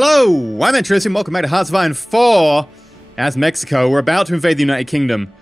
Hello, I'm Entris and welcome back to Hearts of Iron 4. As Mexico, we're about to invade the United Kingdom.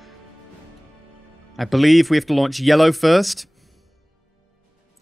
I believe we have to launch yellow first.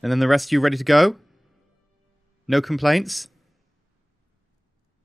And then the rest of you ready to go? No complaints?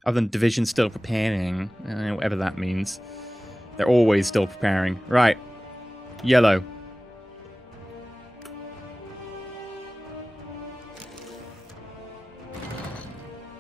Other than division still preparing, eh, whatever that means. They're always still preparing. Right. Yellow.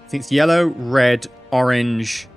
I think it's yellow, red, orange,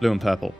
blue and purple.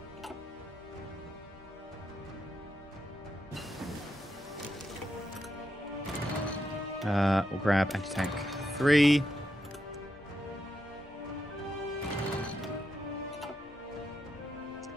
Uh, we'll grab anti-tank 3.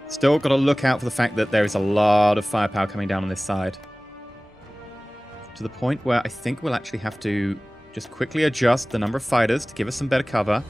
Still got to look out for the fact that there is a lot of firepower coming down on this side. To the point where I think we'll actually have to just quickly adjust the number of fighters to give us some better cover.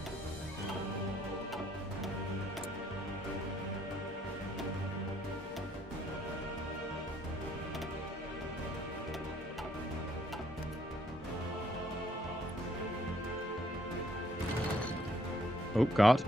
God.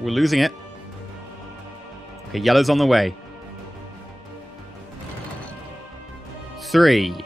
We're losing it. Okay, yellow's on the way. Three.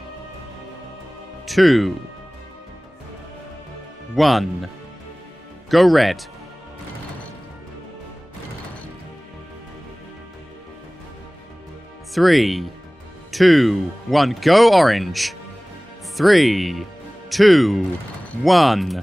Two. One. Go red. Three, two, one. Go orange. Three, two, one.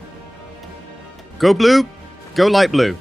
Go blue. Go light blue.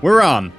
We're on.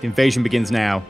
The invasion begins now.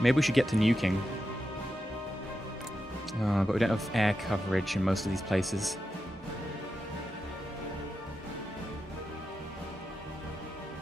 Maybe we should get to nuking. Uh, but we don't have air coverage in most of these places.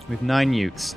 We have nine nukes.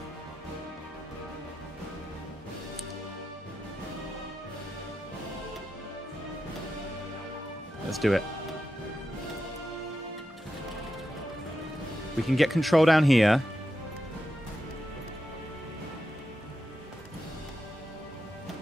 Let's do it. We can get control down here.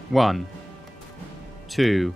One. Two.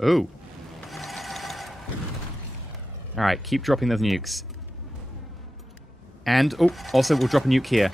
Oh. Alright, keep dropping those nukes. And, oh, also we'll drop a nuke here.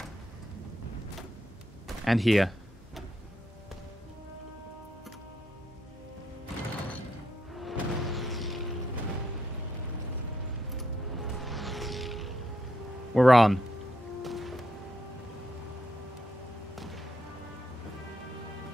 And here.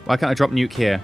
Why can't I drop nuke here?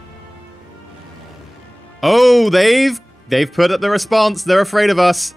Oh, they've they've put up the response. They're afraid of us.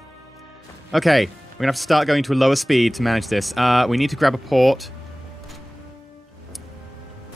Okay, we're gonna have to start going to a lower speed to manage this. Uh, we need to grab a port.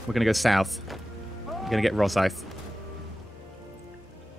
We're gonna go south. We're gonna get Rosyth.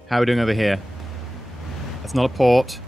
How are we doing over here? That's not a port.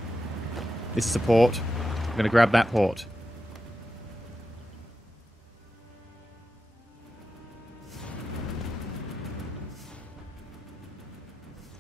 This is a port. We're gonna grab that port.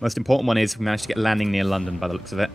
Most important one is we managed to get landing near London by the looks of it.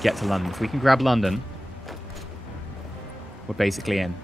Get to London. If we can grab London, we're basically in.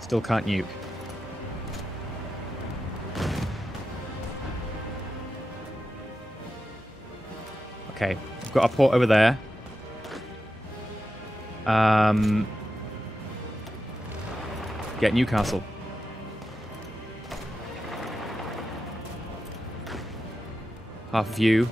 Still can't nuke. Okay, we've got a port over there. Um, get Newcastle. Half of you.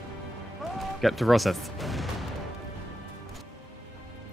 Get to Rosyth.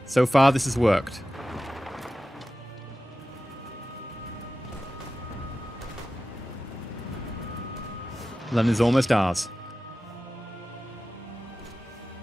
So far, this has worked. London's almost ours.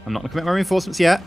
I'm not going to commit my reinforcements yet.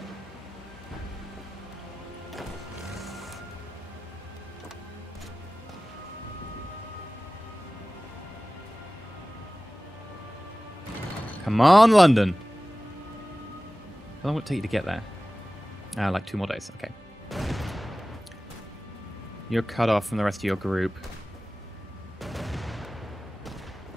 Come on, London. How long will it take you to get there? Uh, like two more days. Okay. You're cut off from the rest of your group.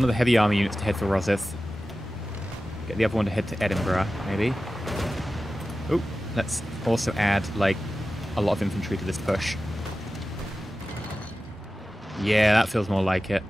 One of the heavy army units to head for Rosyth. Get the other one to head to Edinburgh, maybe. Oh, let's also add, like, a lot of infantry to this push. Yeah, that feels more like it.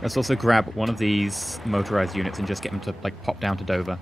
Let's also grab one of these motorized units and just get them to, like, pop down to Dover.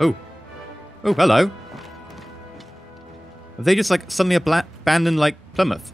Oh. Oh, hello. Have they just, like, suddenly abandoned, like, Plymouth?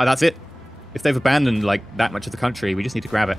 Oh, that's it. If they've abandoned, like, that much of the country, we just need to grab it.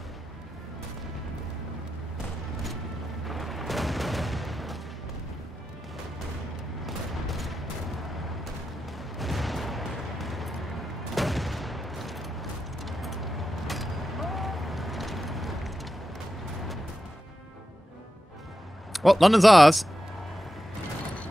Well, London's ours.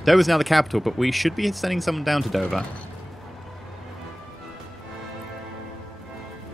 Dover's now the capital, but we should be sending someone down to Dover.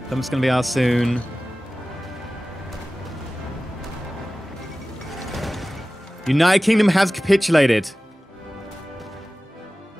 Plymouth's going to be ours soon. United Kingdom has capitulated.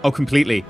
Oh, completely.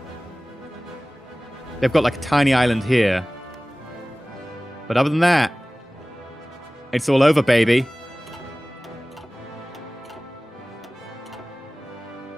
They've got like a tiny island here. But other than that, it's all over, baby.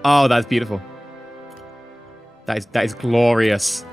Oh, that's beautiful. That is that is glorious.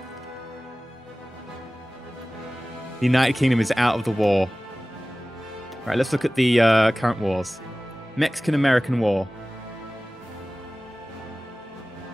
The United Kingdom is out of the war. Right, let's look at the uh, current wars. Mexican-American War.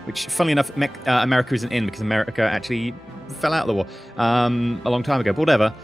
Which, funnily enough, Me uh, America isn't in because America actually fell out of the war um, a long time ago. But whatever.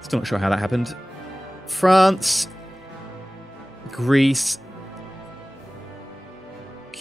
Still not sure how that happened. France, Greece,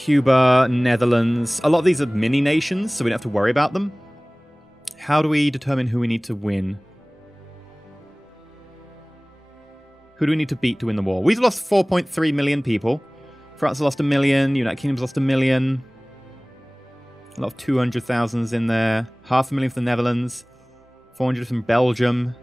Cuba, Netherlands. A lot of these are mini nations, so we don't have to worry about them. How do we determine who we need to win? Who do we need to beat to win the war? We've lost 4.3 million people. France lost a million. United Kingdom's lost a million. A lot of 200,000s in there. Half a million from the Netherlands. 400 from Belgium.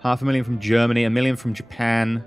Half a million from Germany. A million from Japan.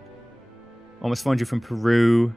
Almost 400 from Peru.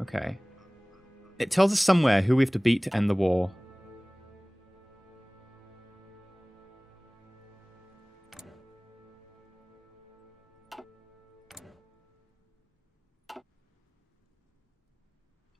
Okay. It tells us somewhere who we have to beat to end the war.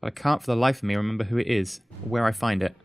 But I can't for the life of me remember who it is, or where I find it.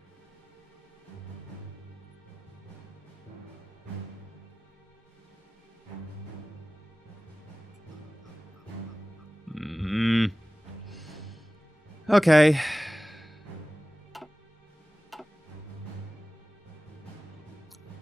Okay.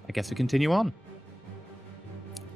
I guess we continue on.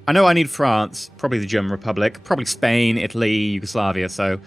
I know I need France, probably the German Republic, probably Spain, Italy, Yugoslavia, so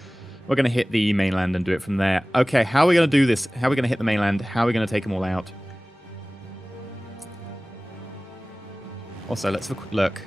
we're going to hit the mainland and do it from there. Okay, how are we going to do this? How are we going to hit the mainland? How are we going to take them all out? Also, let's have a quick look.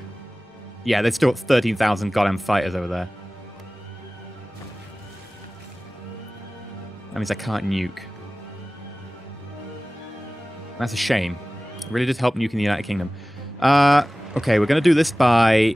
Yeah, they've still got 13,000 goddamn fighters over there. That means I can't nuke. That's a shame. It really did help nuking the United Kingdom. Uh, okay, we're going to do this by...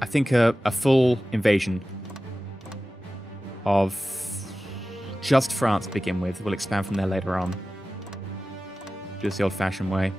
I think a, a full invasion of just France to begin with. We'll expand from there later on. Do this the old-fashioned way.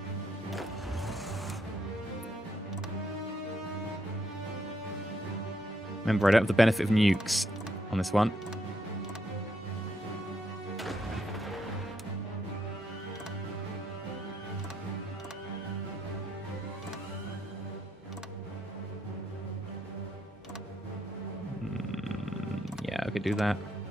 Remember, I don't have the benefit of nukes on this one.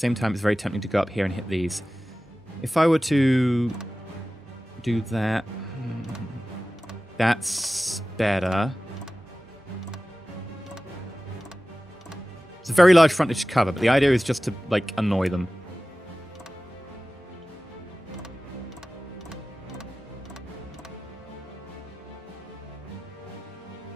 Same time, it's very tempting to go up here and hit these. If I were to do that, hmm, that's better. It's a very large frontage cover, but the idea is just to, like, annoy them.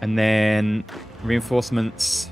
And then reinforcements.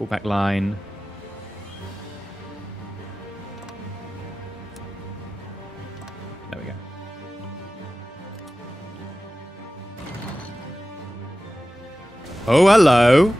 Full back line. There we go. Oh, hello.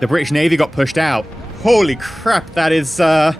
The British Navy got pushed out. Holy crap, that is, uh...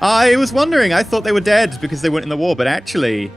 I was wondering, I thought they were dead because they weren't in the war, but actually...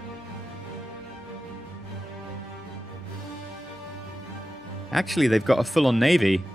Actually, they've got a full-on navy.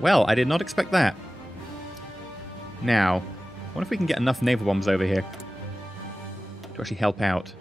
Well, I did not expect that. Now, I wonder if we can get enough naval bombs over here to actually help out.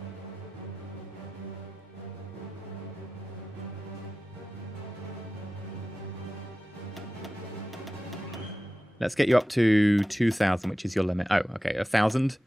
Let's get you up to 2,000, which is your limit. Oh, okay, 1,000,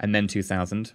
and then 2,000.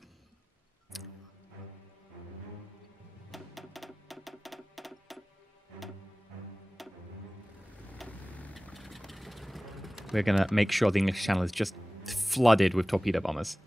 We're going to make sure the English Channel is just flooded with torpedo bombers.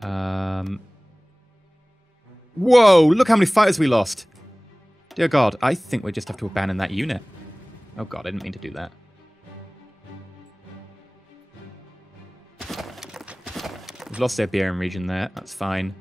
Um, whoa, look how many fighters we lost. Dear God, I think we just have to abandon that unit. Oh God, I didn't mean to do that. We've lost the Iberian region there, that's fine.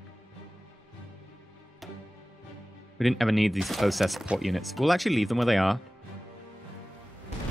We didn't ever need these close air support units. We'll actually leave them where they are.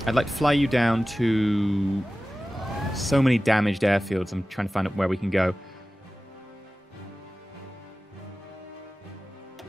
I'd like to fly you down to so many damaged airfields. I'm trying to find out where we can go.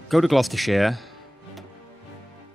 Go to Gloucestershire.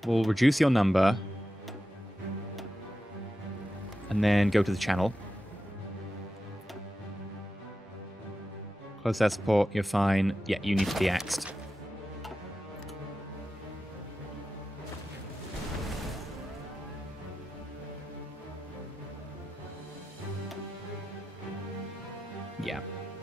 We'll reduce your number. And then go to the channel. Close air support, you're fine. Yeah, you need to be axed.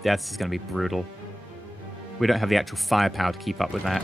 This is going to be brutal. We don't have the actual firepower to keep up with that.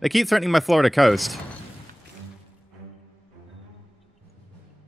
They keep threatening my Florida coast.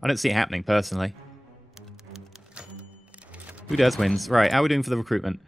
I don't see it happening, personally. Who does wins? Right, how are we doing for the recruitment?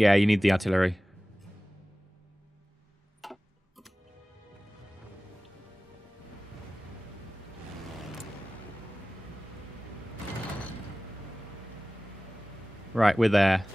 Yeah, you need the artillery. Right, we're there.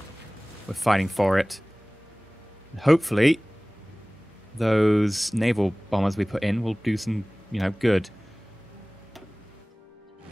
We're fighting for it. Hopefully, those naval bombers we put in will do some, you know, good.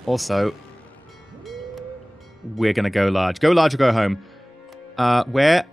Also, we're going to go large. Go large or go home. Uh, where...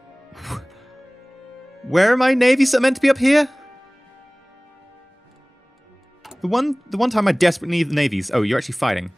Where are my navies that meant to be up here? The one, the one time I desperately need the navies. Oh, you're actually fighting.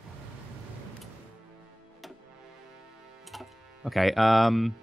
Okay, um...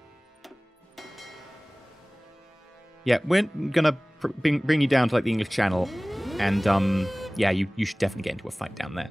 Yeah, we're gonna bring, bring you down to like the English Channel, and um, yeah, you, you should definitely get into a fight down there.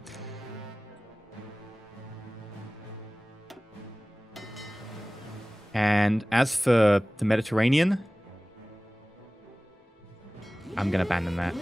And as for the Mediterranean, I'm going to abandon that.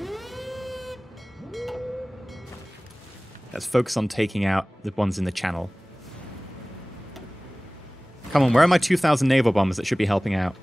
Let's focus on taking out the ones in the channel. Come on, where are my 2,000 naval bombers that should be helping out?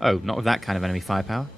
Oh, not with that kind of enemy firepower.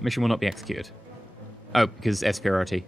Mission will not be executed. Oh, because S priority.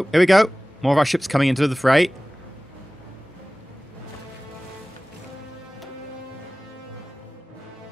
Oh, here we go. More of our ships coming into the fray.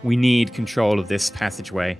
We need control of this passageway.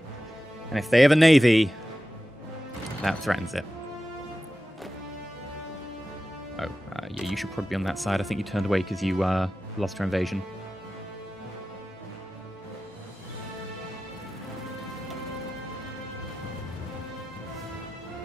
And if they have a navy, that threatens it. Oh, uh, yeah, you should probably be on that side. I think you turned away because you uh, lost your invasion.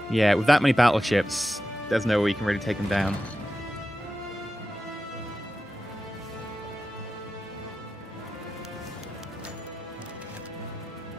Yeah, with that many battleships, there's no way you can really take them down.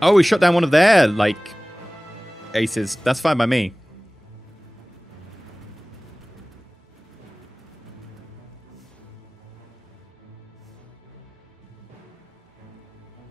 Oh, we shot down one of their, like, aces. That's fine by me.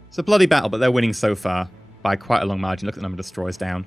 It's a bloody battle, but they're winning so far by quite a long margin. Look at the number of destroyers down.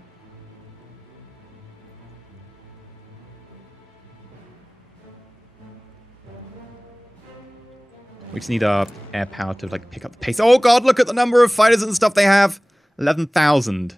We just need our air power to like pick up the pace. Oh god, look at the number of fighters and stuff they have. 11,000.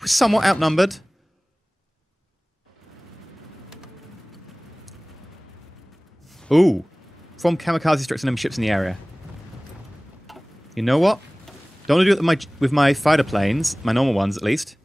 We're somewhat outnumbered. Ooh. From kamikaze strikes and enemy ships in the area. You know what? Don't want to do it with my, with my fighter planes, my normal ones at least.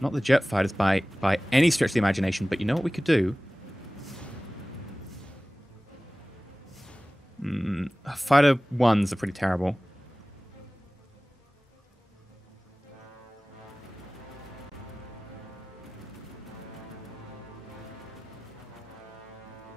Not the jet fighters by, by any stretch of the imagination, but you know what we could do? Mm, fighter ones are pretty terrible.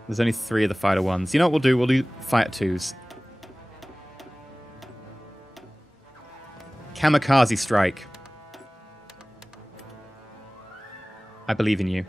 There's only three of the fighter ones. You know what we'll do? We'll do fighter twos. Kamikaze strike. I believe in you.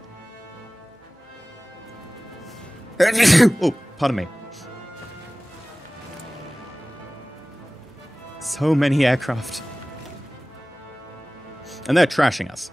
oh, pardon me. So many aircraft. And they're trashing us.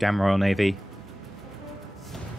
Damn Royal Navy.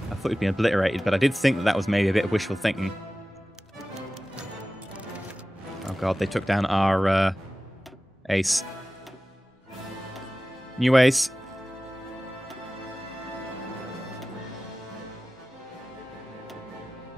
I thought you'd been obliterated, but I did think that that was maybe a bit of wishful thinking. Oh god, they took down our uh, ace. New ace.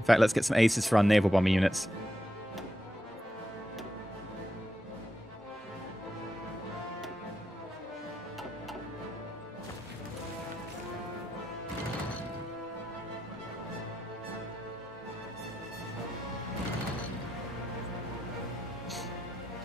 In fact, let's get some aces for our naval bomber units.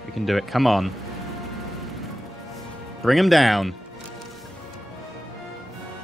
We can do it. Come on. Bring him down.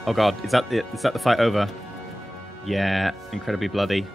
Oh god, is that it? Is that the fight over? Yeah, incredibly bloody.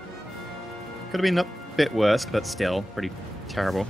Could have been a bit worse, but still pretty terrible.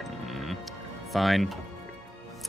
Mm, fine.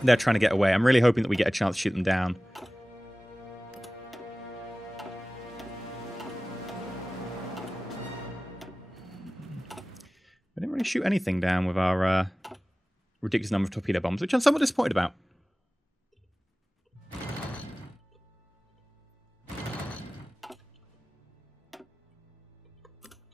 They're trying to get away. I'm really hoping that we get a chance to shoot them down. We didn't really shoot anything down with our uh, ridiculous number of torpedo bombs, which I'm somewhat disappointed about.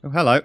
Oh, hello.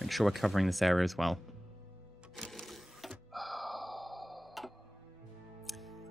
Make sure we're covering this area as well.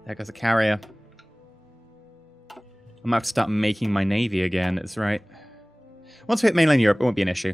There goes a carrier. I'm have to start making my navy again, that's right. Once we hit mainland Europe, it won't be an issue.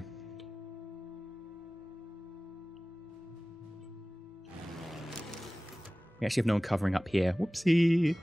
We actually have no one covering up here. Whoopsie.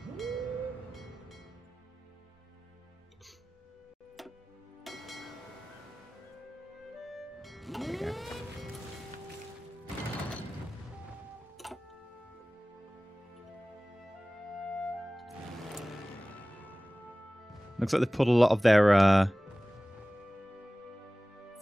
Looks like they put a lot of their uh,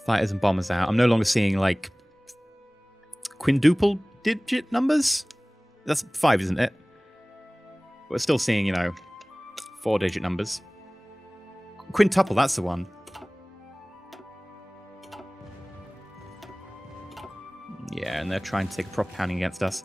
fighters and bombers out. I'm no longer seeing like quintuple digit numbers. That's five, isn't it? We're still seeing, you know, four digit numbers. Quintuple, that's the one. Yeah, and they're trying to take a proper pounding against us.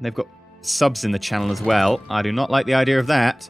They've got subs in the channel as well. I do not like the idea of that.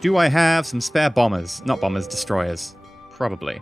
Do I have some spare bombers? Not bombers, destroyers. Probably.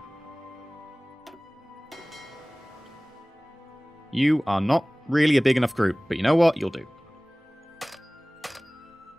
You are not really a big enough group, but you know what? You'll do.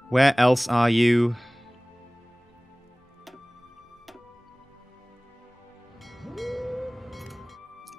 Where else are you?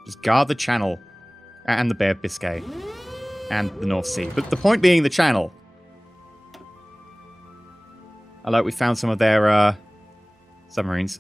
Just guard the Channel and the Bay of Biscay and the North Sea. But the point being the Channel. I like we found some of their uh, submarines.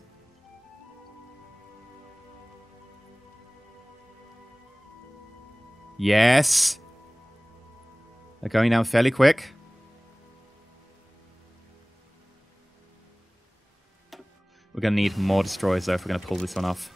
Yes. They're going down fairly quick. We're going to need more destroyers, though, if we're going to pull this one off.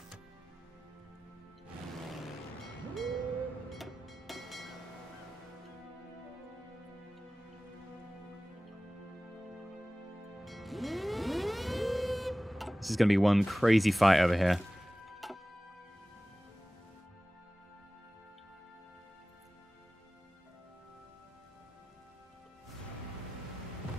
This is going to be one crazy fight over here.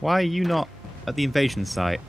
Why are you not at the invasion site?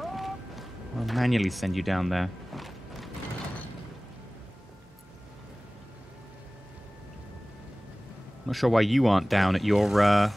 I'll manually send you down there. Not sure why you aren't down at your, uh...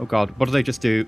Oh god, what did they just do?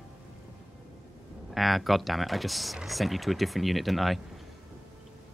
Ah, god damn it, I just sent you to a different unit, didn't I?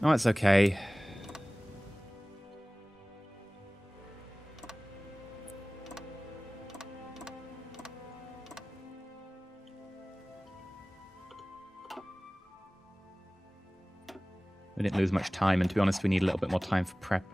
No, it's okay. We didn't lose much time, and to be honest, we need a little bit more time for prep.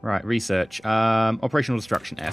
Right, research. Um, operational destruction, air.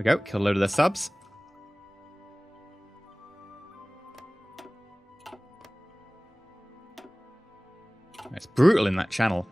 We go. Kill a load of their subs. It's brutal in that channel.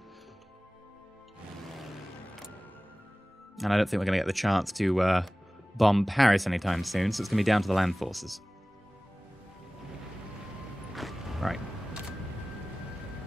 And I don't think we're going to get the chance to uh, bomb Paris anytime soon, so it's going to be down to the land forces. Right.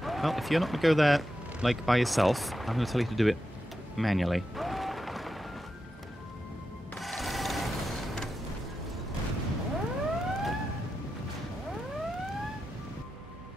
Well, if you're not going to go there, like, by yourself, I'm going to tell you to do it manually.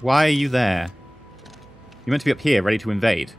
Why are you there? You're meant to be up here, ready to invade.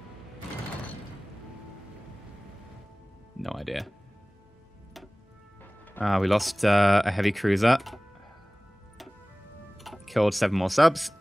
No idea. Ah, uh, we lost uh, a heavy cruiser. Killed seven more subs.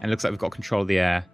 And it looks like we've got control of the air.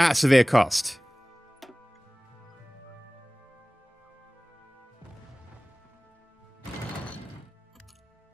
At severe cost.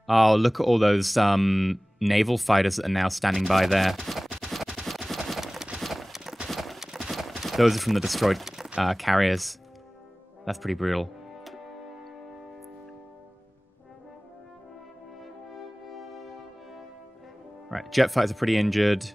Oh, look at all those um, naval fighters that are now standing by there. Those are from the destroyed uh, carriers. That's pretty brutal. Right, jet fighters are pretty injured.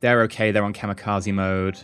They're okay, they're on kamikaze mode.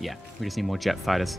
Yeah, we just need more jet fighters.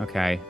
Okay.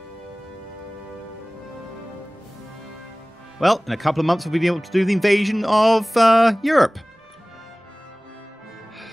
Well, in a couple of months we'll be able to do the invasion of uh, Europe.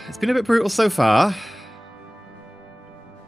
It's been a bit brutal so far.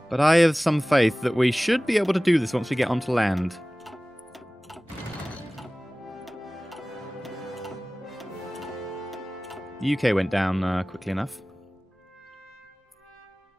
But I have some faith that we should be able to do this once we get onto land. The UK went down uh, quickly enough.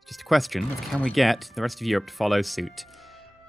Just a question of can we get the rest of Europe to follow suit.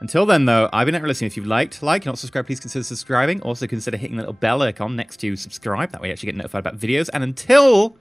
Until then, though, I've been listening. If you've liked, like, and not subscribed, please consider subscribing. Also, consider hitting the little bell icon next to subscribe. That way, you actually get notified about videos. And until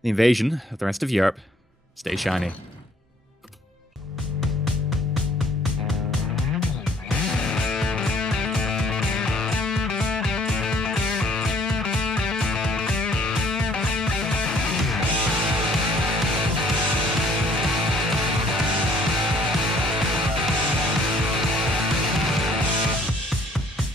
the invasion of the rest of Europe, stay shiny.